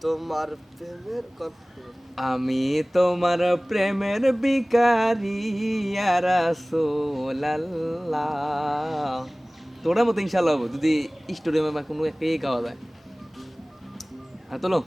তোমার প্রেমের আমি তোমার প্রেমের বিকারি রাসূলুল্লাহ। তোরা মতো ইনশাআল্লাহ হব যদি স্টোরিয়ামে বা কোনো একটা গাওয়া যায়। হ্যাঁ তোলো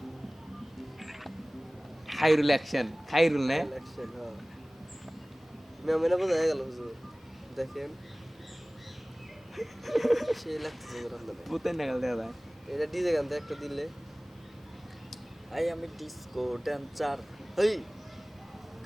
খাইরুল অ্যাকশন খাইরুল না? মেমনে বোঝা গেল হুজুর। দেখেন। সেই লাগতেছে আপনাদের ভূতের নাগাল দেওয়া যায়। এটা ডিজে গান একটা দিলে। আই আমি ডিস্কো ড্যান্সার হেই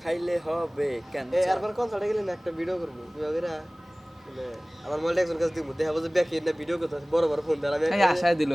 খাইলে হবে এই ক্যান্সার আরবার কনসার্টে গেলে না একটা ভিডিও করব। বিভাগীরা মানে আমার মোবাইলটা একজন কাছে দিব দেখাবো যে ব্যাকে না ভিডিও করতে বড় বড় ফোন দেয়। আমি এই আশায় দিল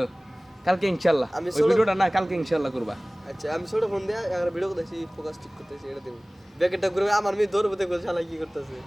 কালকে ইনশাআল্লাহ। আমি ওই ভিডিওটা না কালকে ইনশাআল্লাহ করবা। আচ্ছা আমি ছোট ফোন দিয়ে আর ভিডিও করতেছি ফোকাস ঠিক করতেছি এটা দেবো ব্যাকেটটা ঘুরে আমার মেয়ে দৌড় দেখো শালা কি করতেছে?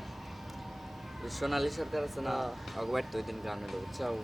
সোনালী সরকার আছে না হ্যাঁ। অগবাইট তো ওই দিন গান হলো চাও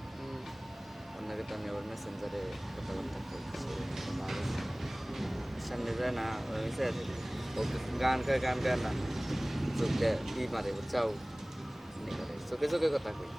অন্যকে তো আমি আবার মেসেঞ্জারে কথাবার্তা বলছি সামনে যায় না ওকে গান করে গান গায় না। চোখে ই মারে চাও। চোখে চোখে কথা কই।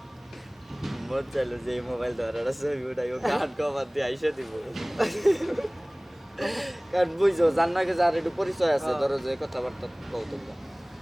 মন চাইলো যে মোবাইল ধরার ছবি উঠাই ও গান কমার দিয়ে আইসা দিব। কারণ বুঝছ জান্নাকে যার একটু পরিচয় আছে ধরো যে কথাবার্তা তোমরা।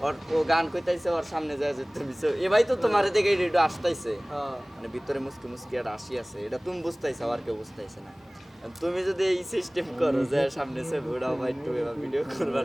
ওর ও গান কইতাইছে ওর সামনে যায় যে তুমি so- এ ভাই তো তোমার দেখে একটু আসতাইছে। হ্যাঁ। মানে ভিতরে মুসকি মুসকি একটা আসি আছে। এটা তুমি বুঝতেছো আর কেউ বুঝতেছে না। আর তুমি যদি এই সিস্টেম করো যে সামনে সে বুড়াও ভাই একটু এবার ভিডিও করবার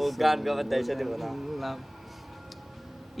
ও গান গাবার দেয় সাথে বলা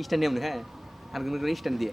স্ট্যান্ড নিয়ম হ্যাঁ? আর কোনো করে স্ট্যান্ড দিয়ে।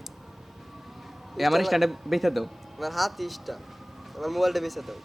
এই আমার স্ট্যান্ডে বেঁচে দাও। আমার হাত ইস্টা আমার মোবাইলটা বেঁচে দাও।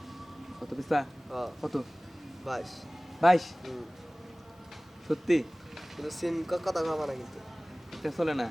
কত পিসা হ্যাঁ। কত? বাইশ। হুম। সত্যি? কিন্তু সিম কথা খাবা না কিন্তু। এটা চলে না।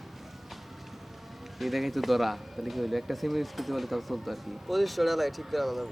এই দেখাই তো ধরা। তাহলে কি হইল? একটা সিম ইউজ করতে বলে তাও চলতো আর কি। পঁচিশ টাকা লাগে ঠিক করে আনা যাব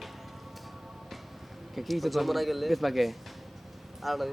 কে কি হইছে জমা না গেলে? বেশ পাকে আর না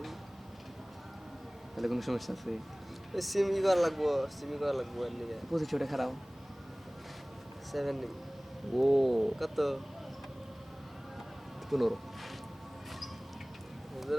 তাহলে কোনো সমস্যা আছে? সিম ই করা লাগবো সিম ই করা লাগবো এর নিকে পঁচিশ ওটা খারাপ সেভেন নিম ও। কত? পনেরো।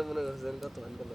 মনে করছেন কত মান করল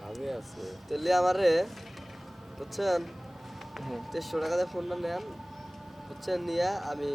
ভাবে আছে। তাহলে আমারে বুঝছেন? দেড়শো টাকা দিয়ে ফোনটা নেন। হচ্ছে নিয়ে আমি